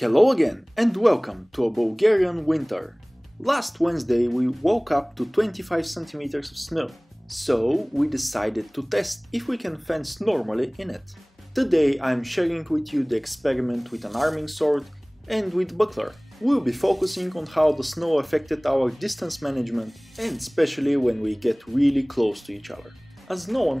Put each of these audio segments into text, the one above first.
Hello again and welcome to a Bulgarian winter. Last Wednesday we woke up to 25 centimeters of snow, so we decided to test if we can fence normally in it. Today I'm sharing with you the experiment with an arming sword and with buckler. We'll be focusing on how the snow affected our distance management and especially when we get really close to each other. As no one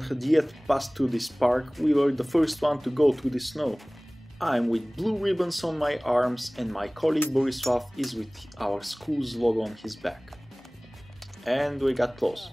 had yet passed through this park, we were the first one to go through the snow, I'm with blue ribbons on my arms and my colleague Borislav is with our school's logo on his back. And we got close.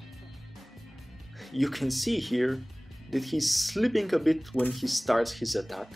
You can see here that he's slipping a bit when he starts his attack,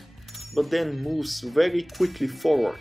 but then moves very quickly forward.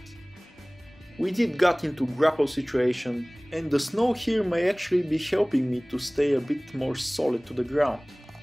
We did got into grapple situation and the snow here may actually be helping me to stay a bit more solid to the ground.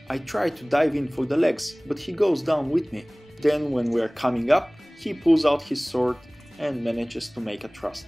I try to dive in for the legs, but he goes down with me. Then when we are coming up, he pulls out his sword and manages to make a thrust.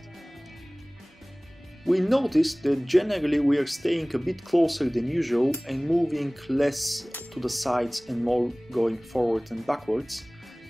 We notice that generally we are staying a bit closer than usual and moving less to the sides and more going forward and backwards,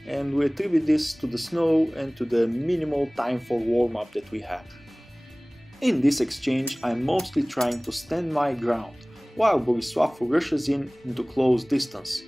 and we attribute this to the snow and to the minimal time for warm-up that we had. In this exchange I'm mostly trying to stand my ground, while Borislav rushes in into close distance,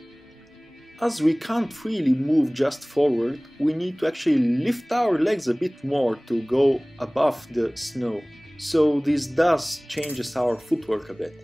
as we can't really move just forward, we need to actually lift our legs a bit more to go above the snow. So this does changes our footwork a bit.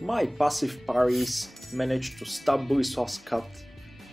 My passive parries manage to stop Borislav's cut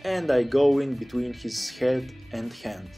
and I go in between his head and hand.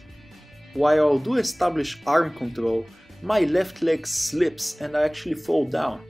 While I do establish arm control, my left leg slips and I actually fall down,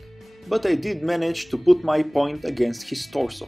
but I did manage to put my point against his torso.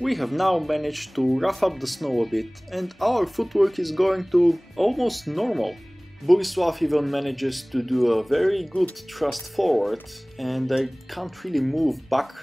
We have now managed to rough up the snow a bit and our footwork is going to almost normal. Borislav even manages to do a very good thrust forward and I can't really move back.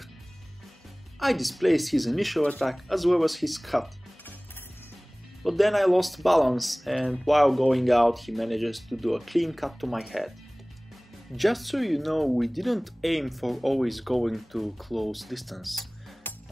I displaced his initial attack as well as his cut. But then I lost balance and while going out he manages to do a clean cut to my head. Just so you know, we didn't aim for always going to close distance.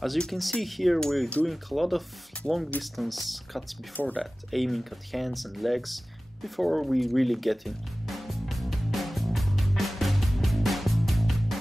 As you can see here, we're doing a lot of long distance cuts before that, aiming at hands and legs before we really get in.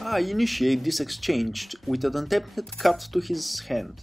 I initiate this exchange with an attempted cut to his hand.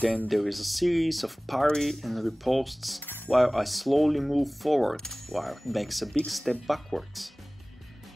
Then there is a series of parry and ripostes while I slowly move forward while he makes a big step backwards.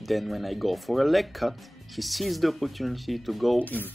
Then when I go for a leg cut, he sees the opportunity to go in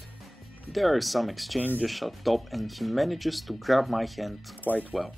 there are some exchanges up top and he manages to grab my hand quite well.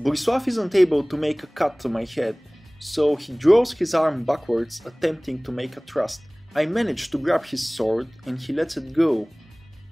Borislav isn't able to make a cut to my head, so he draws his arm backwards attempting to make a thrust. I manage to grab his sword and he lets it go.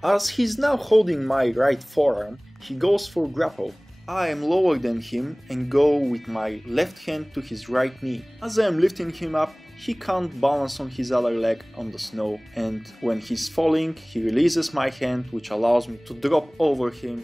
As he's now holding my right forearm, he goes for grapple. I am lower than him and go with my left hand to his right knee. As I am lifting him up, he can't balance on his other leg on the snow and when he's falling he releases my hand which allows me to drop over him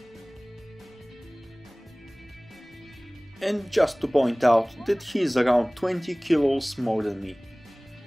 and just to point out that he's around 20 kilos more than me.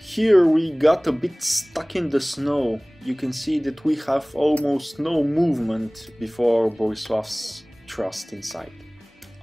Here we got a bit stuck in the snow, you can see that we have almost no movement before Borislav's thrust inside.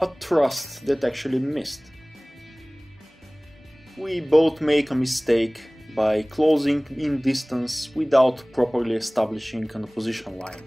A thrust that actually missed we both make a mistake by closing in distance without properly establishing an opposition line.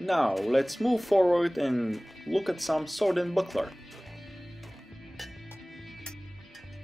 Now let's move forward and look at some sword and buckler.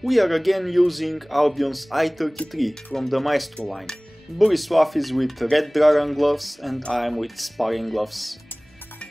We are again using Albion's I-33 from the Maestro line. Borislav is with red dragon gloves and I am with sparring gloves.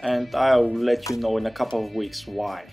And I'll let you know in a couple of weeks why.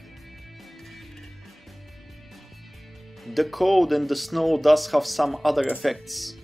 The cold and the snow does have some other effects.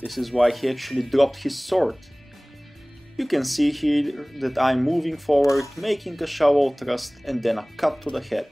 This is why he actually dropped his sword. You can see here that I'm moving forward, making a shovel thrust and then a cut to the head.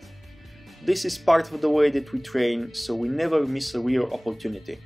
This is part of the way that we train, so we never miss a real opportunity.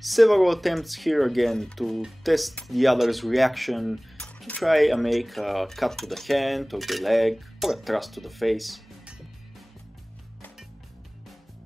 Several attempts here again to test the other's reaction, to try and make a cut to the hand or the leg, or a thrust to the face.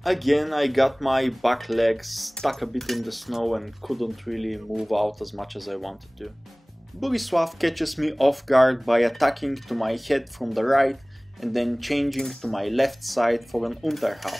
Again, I got my back legs stuck a bit in the snow and couldn't really move out as much as I wanted to. Borislav catches me off guard by attacking to my head from the right and then changing to my left side for an Unterhau.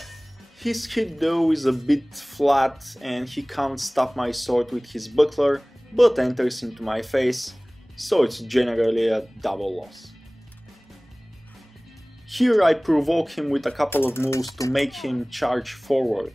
His hit though is a bit flat and he can't stop my sword with his buckler but enters into my face, so it's generally a double loss. Here I provoke him with a couple of moves to make him charge forward.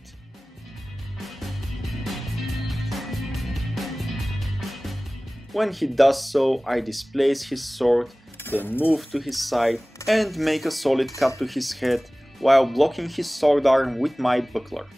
When he does so, I displace his sword, then move to his side and make a solid cut to his head while blocking his sword arm with my buckler.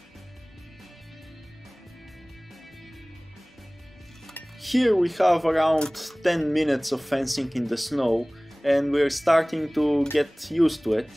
Here we have around 10 minutes of fencing in the snow and we're starting to get used to it.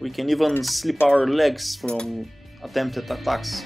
We can even slip our legs from attempted attacks.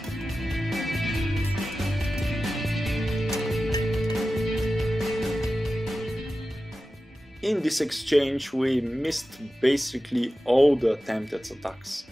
In this exchange we missed basically all the attempted attacks.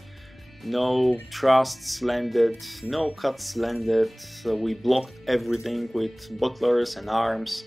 No thrusts landed, no cuts landed, so we blocked everything with bucklers and arms.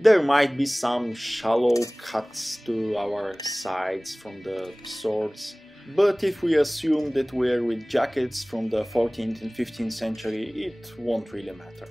There might be some shallow cuts to our sides from the swords, but if we assume that we're with jackets from the 14th and 15th century, it won't really matter.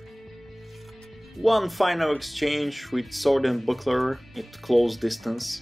One final exchange with sword and buckler at close distance.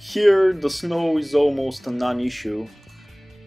Here the snow is almost a non-issue.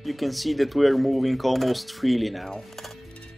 You can see that we are moving almost freely now.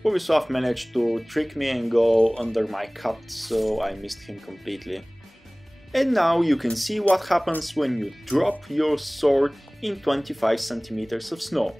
Borislav managed to trick me and go under my cut, so I missed him completely. And now you can see what happens when you drop your sword in 25 centimeters of snow.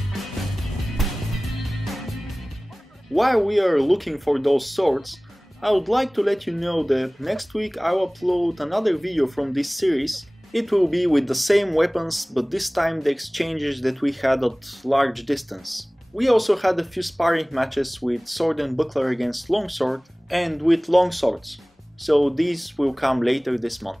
While we are looking for those swords, I would like to let you know that next week I will upload another video from this series it will be with the same weapons, but this time the exchanges that we had at large distance. We also had a few sparring matches with sword and buckler against longsword and with longswords, so these will come later this month.